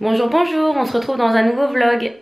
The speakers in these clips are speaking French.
Bonjour, bonjour, on se retrouve dans un nouveau vlog.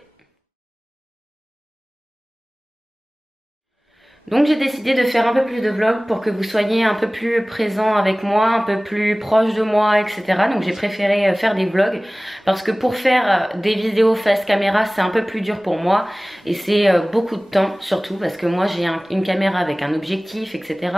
Donc j'ai décidé de faire un peu plus de vlogs pour que vous soyez un peu plus présent avec moi, un peu plus proche de moi, etc. Donc j'ai préféré euh, faire des vlogs parce que pour faire euh, des vidéos face caméra c'est un peu plus dur pour moi et c'est euh, beaucoup de temps surtout parce que moi j'ai une caméra avec un objectif, etc.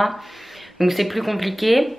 Donc c'est plus compliqué.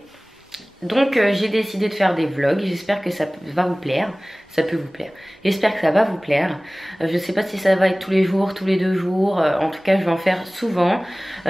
Donc euh, j'ai décidé de faire des vlogs, j'espère que ça va vous plaire, ça peut vous plaire, j'espère que ça va vous plaire, euh, je sais pas si ça va être tous les jours, tous les deux jours, euh, en tout cas je vais en faire souvent,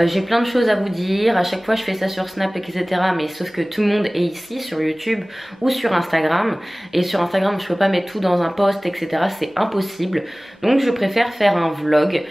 j'ai plein de choses à vous dire, à chaque fois je fais ça sur Snap etc mais sauf que tout le monde est ici sur YouTube ou sur Instagram. Et sur Instagram je peux pas mettre tout dans un post etc c'est impossible. Donc je préfère faire un vlog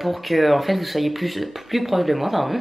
pour que en fait vous soyez plus, plus proche de moi, pardon,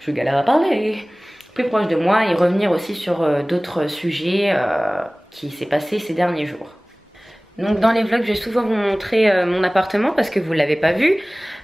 je galère à parler plus proche de moi et revenir aussi sur euh, d'autres sujets euh, qui s'est passé ces derniers jours. Donc dans les vlogs, je vais souvent vous montrer euh, mon appartement parce que vous ne l'avez pas vu.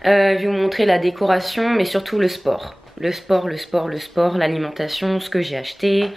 je vais vous montrer la décoration, mais surtout le sport. Le sport, le sport, le sport, l'alimentation, ce que j'ai acheté.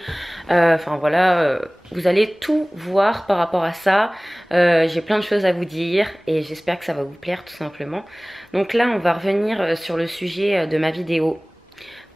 Enfin voilà, vous allez tout voir par rapport à ça. j'ai plein de choses à vous dire et j'espère que ça va vous plaire tout simplement. Donc là, on va revenir sur le sujet de ma vidéo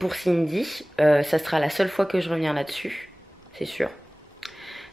pour Cindy. Euh, ça sera la seule fois que je reviens là-dessus, c'est sûr.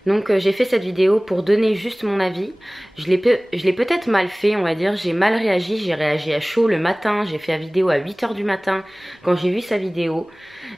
Donc euh, j'ai fait cette vidéo pour donner juste mon avis. Je l'ai peut-être mal fait, on va dire. J'ai mal réagi, j'ai réagi à chaud le matin. J'ai fait la vidéo à 8h du matin quand j'ai vu sa vidéo.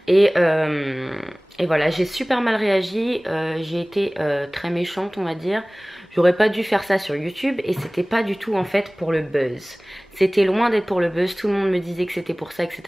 Et, euh, et voilà, j'ai super mal réagi. j'ai été très méchante, on va dire. J'aurais pas dû faire ça sur YouTube et c'était pas du tout en fait pour le buzz. C'était loin d'être pour le buzz, tout le monde me disait que c'était pour ça, etc.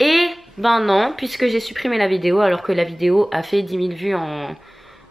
Et ben non, puisque j'ai supprimé la vidéo alors que la vidéo a fait 10 000 vues en,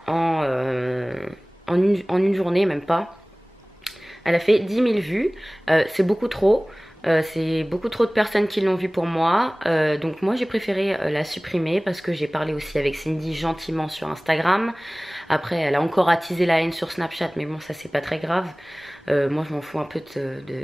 en, euh, en, une, journée, même pas. Elle a fait 10 000 vues, euh, c'est beaucoup trop. Euh, c'est beaucoup trop de personnes qui l'ont vue pour moi. donc moi j'ai préféré la supprimer parce que j'ai parlé aussi avec Cindy gentiment sur Instagram. Après elle a encore attisé la haine sur Snapchat mais bon ça c'est pas très grave. moi je m'en fous un peu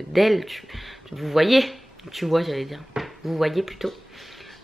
d'elle. De, vous voyez Tu vois j'allais dire. Vous voyez plutôt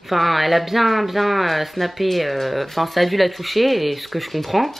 Enfin, elle a bien, bien euh, snappé. Euh, enfin, ça a dû la toucher, et ce que je comprends.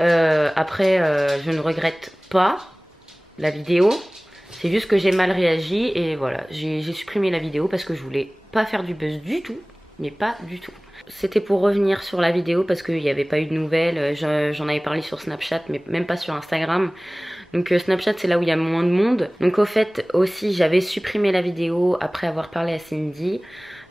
Euh, après, je ne regrette pas la vidéo. C'est juste que j'ai mal réagi et voilà, j'ai supprimé la vidéo parce que je voulais pas faire du buzz du tout, mais pas du tout. C'était pour revenir sur la vidéo parce qu'il n'y avait pas eu de nouvelles, j'en avais parlé sur Snapchat mais même pas sur Instagram. Donc Snapchat c'est là où il y a moins de monde. Donc au fait aussi j'avais supprimé la vidéo après avoir parlé à Cindy.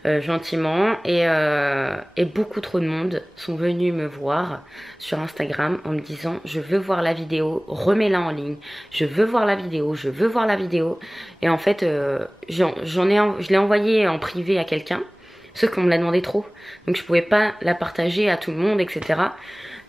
Euh, gentiment. Euh, et, beaucoup trop de monde sont venus me voir sur Instagram en me disant je veux voir la vidéo, remets-la en ligne, je veux voir la vidéo, je veux voir la vidéo et en fait euh, j'en ai, je l'ai envoyé en privé à quelqu'un sauf qu'on me l'a demandé trop. Donc je pouvais pas la partager à tout le monde etc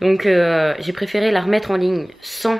donc j'ai préféré la remettre en ligne sans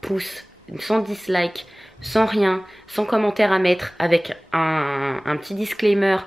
pouces, sans dislike, sans rien, sans commentaire à mettre, avec un, petit disclaimer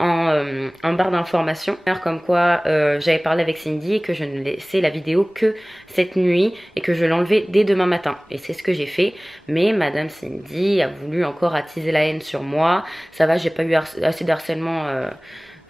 euh, en, barre d'informations. Comme quoi euh, j'avais parlé avec Cindy et que je ne laissais la vidéo que cette nuit et que je l'enlevais dès demain matin. Et c'est ce que j'ai fait. Mais Madame Cindy a voulu encore attiser la haine sur moi. Ça va, j'ai pas eu assez d'harcèlement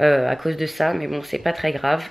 euh, à cause de ça. Mais bon, c'est pas très grave.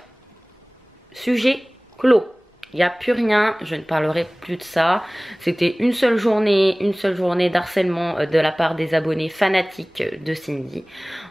Sujet clos. Il n'y a plus rien, je ne parlerai plus de ça. C'était une seule journée, une seule journée d'harcèlement de la part des abonnés fanatiques de Cindy.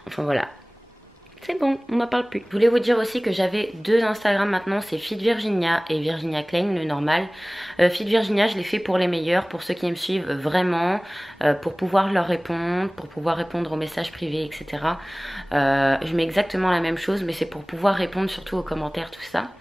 Enfin voilà, c'est bon, on n'en parle plus. Je voulais vous dire aussi que j'avais deux Instagram maintenant, c'est Fit Virginia et Virginia Klein, le normal. Euh, Fit Virginia, je l'ai fait pour les meilleurs, pour ceux qui me suivent vraiment, euh, pour pouvoir leur répondre, pour pouvoir répondre aux messages privés, etc. Euh, je mets exactement la même chose, mais c'est pour pouvoir répondre surtout aux commentaires, tout ça.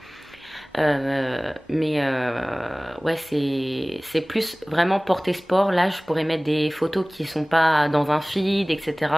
Euh, mais euh, ouais, c'est plus vraiment porter sport. Là, je pourrais mettre des photos qui sont pas dans un feed, etc.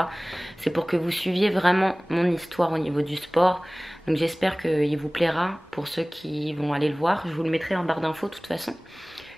C'est pour que vous suiviez vraiment mon histoire au niveau du sport. Donc j'espère qu'il vous plaira pour ceux qui vont aller le voir. Je vous le mettrai en barre d'infos de toute façon.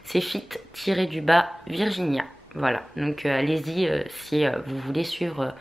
C'est fit-du-bas Virginia. Voilà, donc euh, allez-y si vous voulez suivre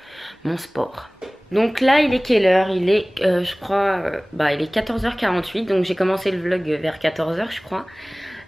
mon sport. Donc là, il est quelle heure? Il est, euh, je crois, euh, bah, il est 14h48. Donc j'ai commencé le vlog vers 14h, je crois.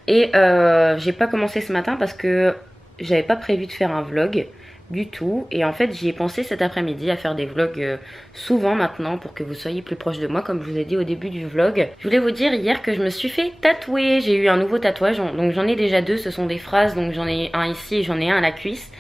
Et euh, j'ai pas commencé ce matin parce que j'avais pas prévu de faire un vlog. Du tout. Et en fait, j'y ai pensé cet après-midi à faire des vlogs euh, souvent maintenant pour que vous soyez plus proche de moi, comme je vous ai dit au début du vlog. Je voulais vous dire hier que je me suis fait tatouer. J'ai eu un nouveau tatouage, donc j'en ai déjà deux. Ce sont des phrases, donc j'en ai un ici et j'en ai un à la cuisse.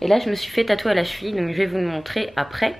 Et là, je me suis fait tatouer à la cheville, donc je vais vous le montrer après.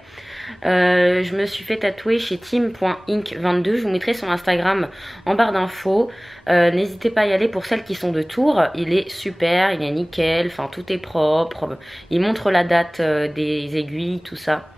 Euh, je me suis fait tatouer chez team.inc22. Je vous mettrai son Instagram en barre d'infos. Euh, n'hésitez pas à y aller pour celles qui sont de Tours. Il est super, il est nickel, enfin tout est propre. Il montre la date euh, des aiguilles, tout ça.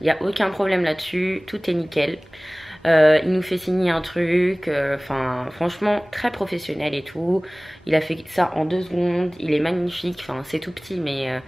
Il n'y a aucun problème là-dessus, tout est nickel. Il nous fait signer un truc, enfin franchement très professionnel et tout. Il a fait ça en deux secondes, il est magnifique, enfin c'est tout petit mais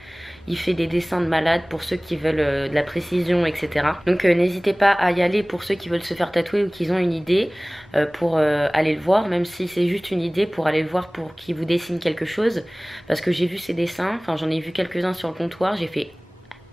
il fait des dessins de malade pour ceux qui veulent euh, de la précision, etc. Donc euh, n'hésitez pas à y aller pour ceux qui veulent se faire tatouer ou qui ont une idée euh, pour aller le voir, même si c'est juste une idée pour aller le voir pour qu'il vous dessine quelque chose. Parce que j'ai vu ses dessins, enfin j'en ai vu quelques-uns sur le comptoir, j'ai fait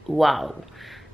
waouh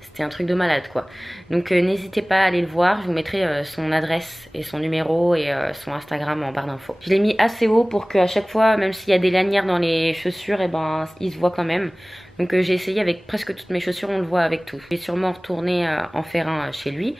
c'était un truc de malade quoi. Donc n'hésitez pas à aller le voir, je vous mettrai son adresse et son numéro et son Instagram en barre d'infos. Je l'ai mis assez haut pour qu'à chaque fois, même s'il y a des lanières dans les chaussures, et eh ben il se voit quand même. Donc euh, j'ai essayé avec presque toutes mes chaussures, on le voit avec tout. Je vais sûrement retourner euh, en faire un euh, chez lui.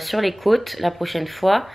sur les côtes la prochaine fois.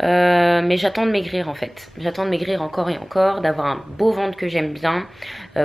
Mais j'attends de maigrir en fait. J'attends de maigrir encore et encore, d'avoir un beau ventre que j'aime bien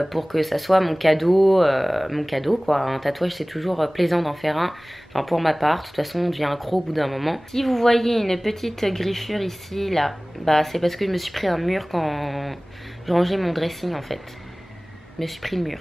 pour que ça soit mon cadeau, mon cadeau quoi. Un tatouage c'est toujours plaisant d'en faire un. Enfin pour ma part, de toute façon on devient accro au bout d'un moment. Si vous voyez une petite griffure ici, là, bah c'est parce que je me suis pris un mur quand je rangeais mon dressing en fait. Je me suis pris le mur.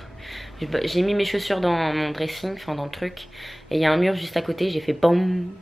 J'ai mis mes chaussures dans mon dressing, enfin dans le truc. Et il y a un mur juste à côté, j'ai fait BOM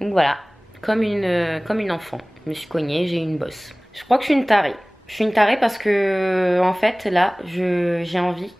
Donc voilà, comme une, comme une enfant. Je me suis cognée, j'ai une bosse. Je crois que je suis une tarée. Je suis une tarée parce que, en fait, là, j'ai envie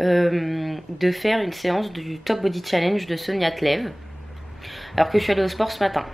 euh, de faire une séance du Top Body Challenge de Sonia Tlev. Alors que je suis allée au sport ce matin.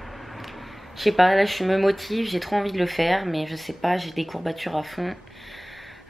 Je sais pas, là je me motive, j'ai trop envie de le faire, mais je sais pas, j'ai des courbatures à fond.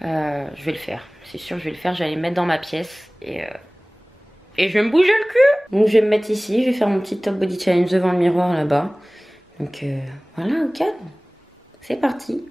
Euh, je vais le faire, c'est sûr, je vais le faire. Je vais aller me mettre dans ma pièce et, euh, et je vais me bouger le cul. Donc je vais me mettre ici, je vais faire mon petit top body challenge devant le miroir là-bas. Donc euh, voilà, au calme. C'est parti.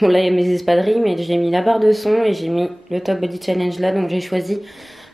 Bon là il y a mes espadrilles, mais j'ai mis la barre de son et j'ai mis le top body challenge là. Donc j'ai choisi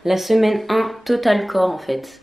la semaine 1 total corps en fait.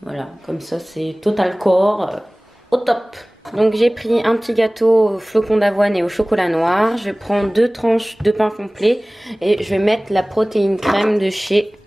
Voilà, comme ça c'est total corps au top. Donc j'ai pris un petit gâteau au flocon d'avoine et au chocolat noir. Je prends deux tranches de pain complet et je vais mettre la protéine crème de chez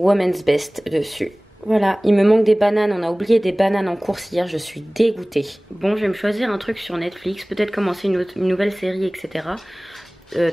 Woman's Best dessus. Voilà, il me manque des bananes, on a oublié des bananes en course hier, je suis dégoûtée. Bon, je vais me choisir un truc sur Netflix, peut-être commencer une, nouvelle série, etc.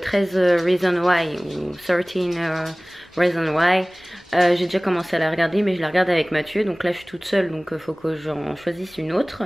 13 euh, Reasons Why ou 13 euh, Reasons Why. Euh, j'ai déjà commencé à la regarder, mais je la regarde avec Mathieu, donc là je suis toute seule, donc il faut que j'en choisisse une autre.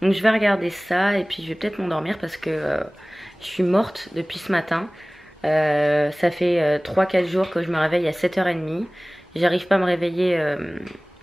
Donc je vais regarder ça et puis je vais peut-être m'endormir parce que euh, je suis morte depuis ce matin. Euh, ça fait 3-4 euh, jours que je me réveille à 7h30. J'arrive pas à me réveiller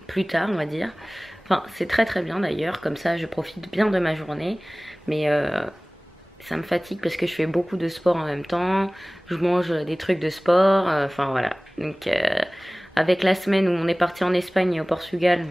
plus tard, on va dire. Enfin, c'est très très bien d'ailleurs, comme ça je profite bien de ma journée. Mais ça me fatigue parce que je fais beaucoup de sport en même temps. Je mange des trucs de sport. Enfin voilà. Donc avec la semaine où on est parti en Espagne et au Portugal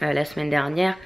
la semaine dernière,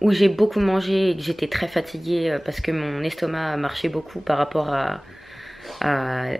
où j'ai beaucoup mangé et que j'étais très fatiguée euh, parce que mon estomac marchait beaucoup par rapport à,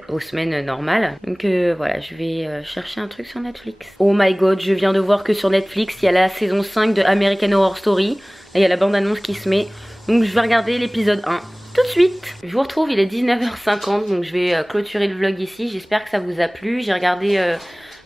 aux semaines normales. Donc euh, voilà, je vais euh, chercher un truc sur Netflix. Oh my god, je viens de voir que sur Netflix, il y a la saison 5 de American Horror Story. il y a la bande-annonce qui se met. Donc je vais regarder l'épisode 1 tout de suite. Je vous retrouve, il est 19h50, donc je vais clôturer le vlog ici. J'espère que ça vous a plu. J'ai regardé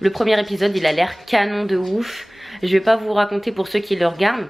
le premier épisode, il a l'air canon de ouf. Je vais pas vous raconter pour ceux qui le regardent.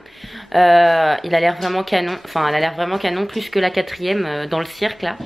Euh, il a l'air vraiment canon. Enfin, elle a l'air vraiment canon plus que la quatrième euh, dans le cirque là.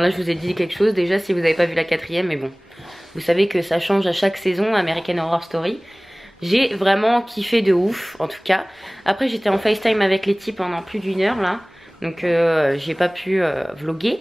Là je vous ai dit quelque chose déjà si vous n'avez pas vu la quatrième mais bon. Vous savez que ça change à chaque saison American Horror Story. J'ai vraiment kiffé de ouf en tout cas. Après j'étais en FaceTime avec les types pendant plus d'une heure là. Donc euh, j'ai pas pu vlogger.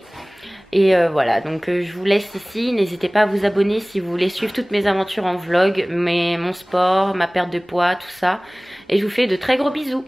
Et euh, voilà, donc euh, je vous laisse ici. N'hésitez pas à vous abonner si vous voulez suivre toutes mes aventures en vlog, mes, mon sport, ma perte de poids, tout ça. Et je vous fais de très gros bisous.